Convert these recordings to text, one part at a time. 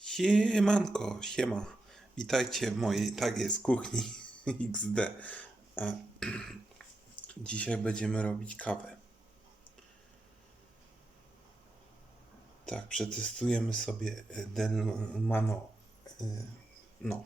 Siemanko, siema. Witajcie w mojej tak jest kuchni XD. Dzisiaj będziemy robić kawę. Tak, przetestujemy sobie e, Delmano. e, No.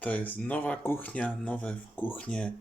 To jest nowa kuchnia, nowe w kuchnie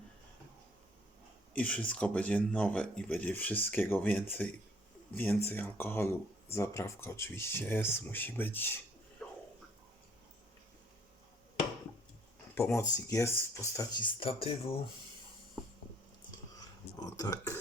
i wszystko będzie nowe i będzie wszystkiego więcej. Więcej alkoholu. Zaprawka oczywiście jest, musi być. Pomocnik jest w postaci statywu. O tak.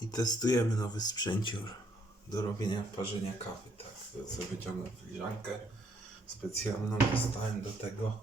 I testujemy nowy sprzęcior do robienia parzenia kawy. Tak, sobie wyciągnę filiżankę specjalną. Dostałem do tego.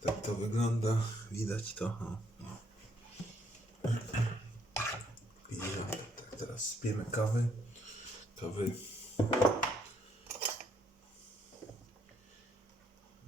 Tak to wygląda. Widać to. O, o. Filiżanka. Teraz spiemy kawy. Kawy.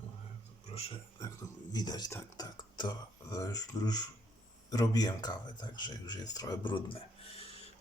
No, Proszę, tak to widać, tak, tak. To, to już, już robiłem kawę, także już jest trochę brudne.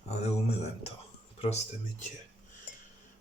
Ale umyłem to. Proste mycie.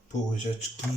Pół łyżeczki.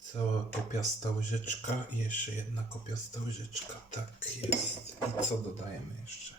Cała kopiasta łyżeczka i jeszcze jedna kopiasta łyżeczka. Tak jest. I co dodajemy jeszcze?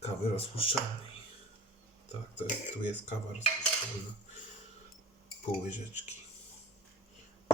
Kawy rozpuszczalnej. Tak, to jest, tu jest kawa rozpuszczalna. Pół łyżeczki.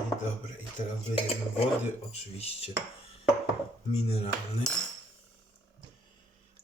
I dobra, i teraz wlejemy wody, oczywiście mineralnej.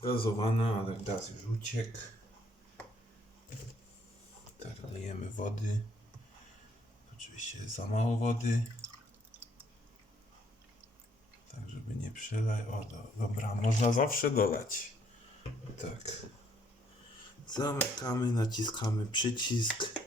Gazowana, ale gaz już uciekł. Teraz lejemy wody. Oczywiście za mało wody. Tak, żeby nie przelać. O, do, dobra, można zawsze dolać. Tak. Zamykamy, naciskamy przycisk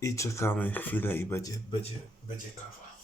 i czekamy chwilę i będzie, będzie, będzie kawa.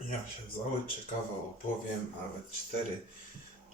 Ja się załyczę kawa opowiem, nawet cztery,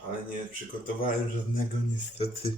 ale nie przygotowałem żadnego niestety.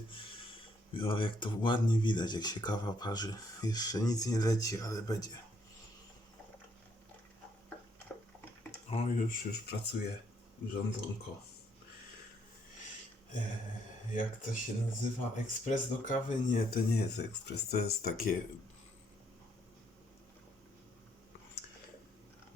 Ale jak to ładnie widać, jak się kawa parzy. Jeszcze nic nie leci, ale będzie. O, już, już pracuje rządzonko. Eee, jak to się nazywa? Ekspres do kawy? Nie, to nie jest ekspres, to jest takie...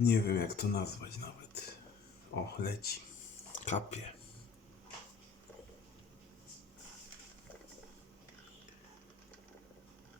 Nie wiem jak to nazwać nawet. O, leci. Kapie.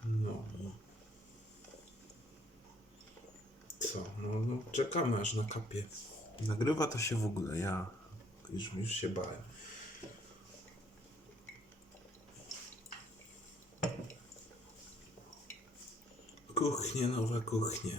No. Co? No, no czekamy aż na kapie. Nagrywa to się w ogóle, ja już, już się bałem. Kuchnie, nowe kuchnie.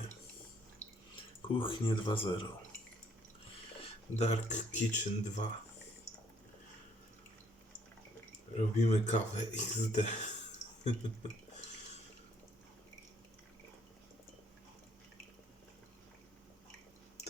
Kuchnie 2.0. Dark Kitchen 2. Robimy kawę XD.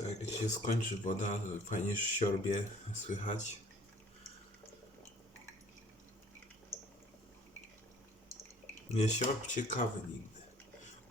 Tak, gdy się skończy woda, fajnie siorbie słychać. Nie siorbcie kawy nigdy.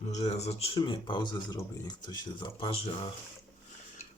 Może ja zatrzymię, pauzę zrobię, niech to się zaparzy, a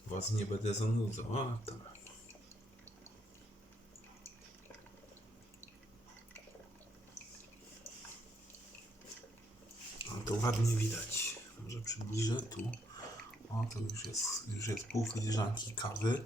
was nie będę zanudzał. A, tak. A to ładnie widać. Może przybliżę tu. O, to już jest, już jest pół filiżanki kawy.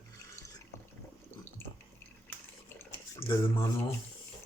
Delmano,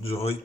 Joy.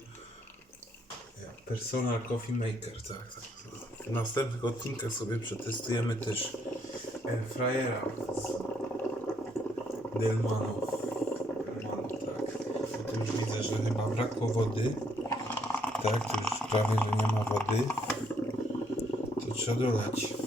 Personal Coffee Maker, tak, tak. W następnych odcinkach sobie przetestujemy też Airfryera z Delmano. Delmano, tak. O tym już widzę, że chyba brakło wody. Tak, to już prawie, że nie ma wody. To trzeba dolać.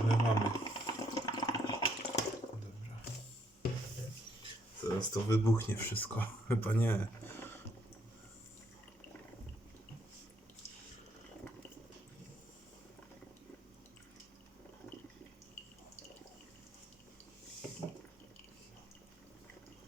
Ale mamy. Dobra. Zaraz to wybuchnie wszystko. Chyba nie.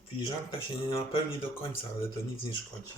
Filiżanka się nie napełni do końca, ale to nic nie szkodzi.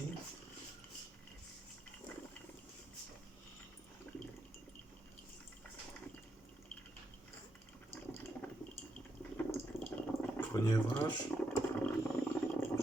Ponieważ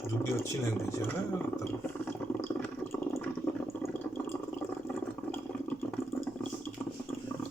Drugi odcinek będzie, ale tam.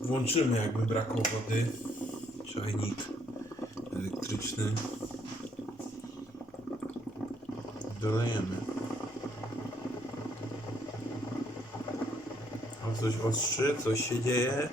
Włączymy jakby brakło wody. Czajnik elektryczny. Dolejemy. O coś ostrzy, coś się dzieje.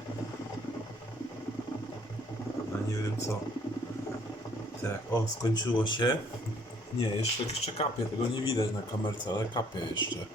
A nie wiem co. Tak, o, skończyło się. Nie, jeszcze, jeszcze kapie, tego nie widać na kamerce, ale kapie jeszcze.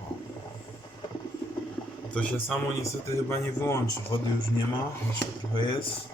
O. To się samo niestety chyba nie wyłączy. Wody już nie ma, jeszcze trochę jest.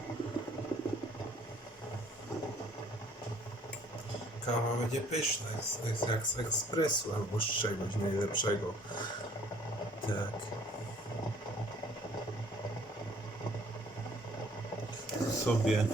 Kawa będzie pyszna, jest, jak z ekspresu albo z czegoś najlepszego. Tak. Sobie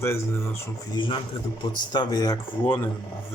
wezmę naszą filiżankę, tu podstawię jak włonem w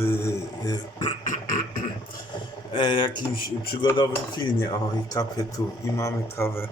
e, jakimś przygodowym filmie. O i kapię tu i mamy kawę.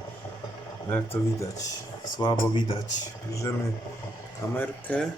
Jak to widać? Słabo widać. Bierzemy kamerkę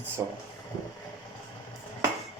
i co?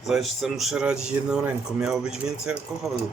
Zaś co muszę radzić jedną ręką. Miało być więcej alkoholu.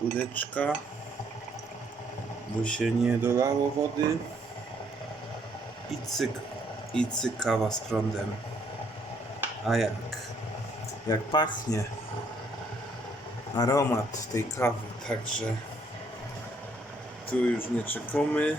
Kudeczka. Bo się nie dolało wody. I cyk. I cyk kawa z prądem. A jak? Jak pachnie. Aromat tej kawy. Także tu już nie czekamy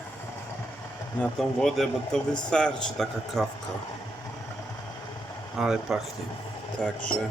na tą wodę, bo to wystarczy taka kawka. Ale pachnie. Także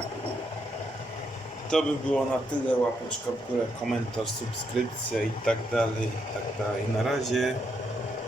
to by było na tyle. Łapeczka w górę, komentarz, subskrypcja i tak dalej, i tak dalej. Na razie.